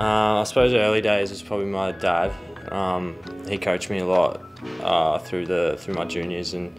Uh, I suppose the early days was probably my dad. Um, he coached me a lot uh, through the through my juniors and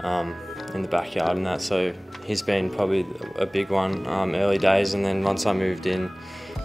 um, in the backyard and that. So he's been probably a big one um, early days. And then once I moved in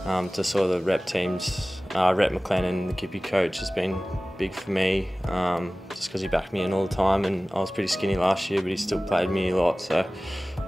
um, to sort of the rep teams, uh, Rhett McLennan, the Gippy coach, has been big for me um, just because he backed me in all the time. And I was pretty skinny last year, but he still played me a lot. So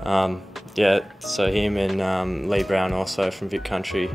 um, yeah, so him and Lee Brown also from Vic Country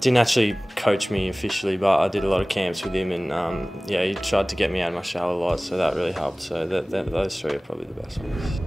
didn't actually coach me officially, but I did a lot of camps with him, and um, yeah, he tried to get me out of my shell a lot, so that really helped. So that, that, those three are probably the best ones.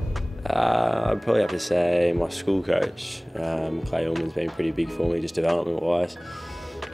Uh, I'd probably have to say my school coach, um, Clay Ullman's been pretty big for me, just development-wise.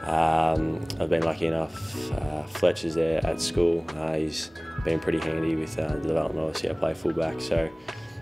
Um, I've been lucky enough. Uh, Fletcher's there at school. Uh, he's been pretty handy with uh, the development. Obviously, I play fullback, so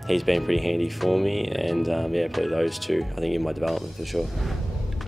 he's been pretty handy for me. And um, yeah, probably those two. I think in my development for sure.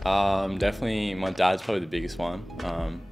Um, definitely, my dad's probably the biggest one. Um,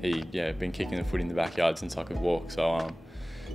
he yeah been kicking the foot in the backyard since I could walk. So um,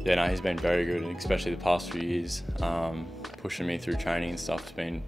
yeah, no, he's been very good, especially the past few years, um, pushing me through training and stuff. It's been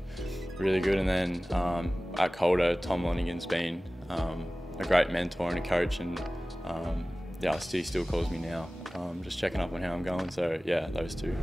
really good. And then um, at Calder, Tom Lonergan's been um, a great mentor and a coach, and yeah, he still calls me now. Um, just checking up on how I'm going. So yeah, those two.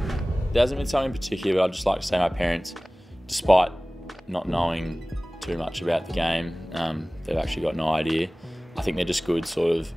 There hasn't been something in particular, but I'd just like to say my parents, despite not knowing too much about the game. Um, they've actually got no idea. I think they're just good, sort of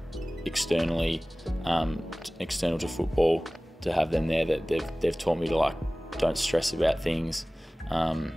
externally, um, external to football, to have them there. That they've they've taught me to like don't stress about things, um,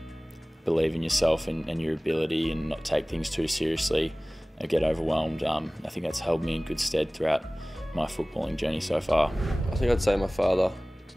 believe in yourself and, and, your ability, and not take things too seriously, and get overwhelmed. Um, I think that's held me in good stead throughout my footballing journey so far. I think I'd say my father.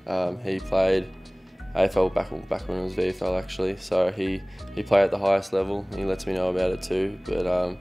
Um, he played AFL back back when it was VFL actually. So he he played at the highest level. He lets me know about it too. But um,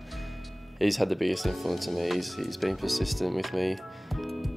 he's had the biggest influence on me. He's he's been persistent with me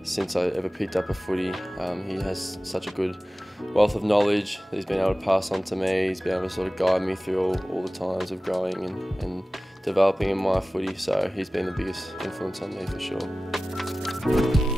since I ever picked up a footy. Um, he has such a good wealth of knowledge that he's been able to pass on to me. He's been able to sort of guide me through all, all the times of growing and, and developing in my footy. So he's been the biggest influence on me for sure.